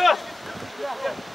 Yeah.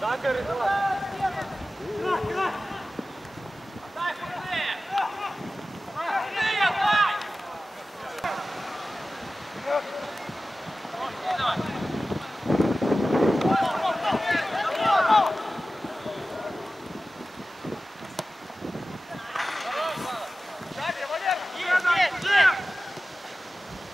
Danke, Ritter.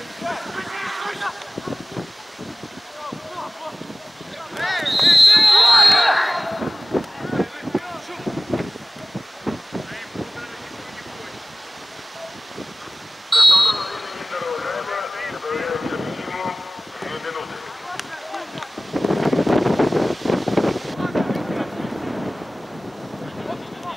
どっちだ?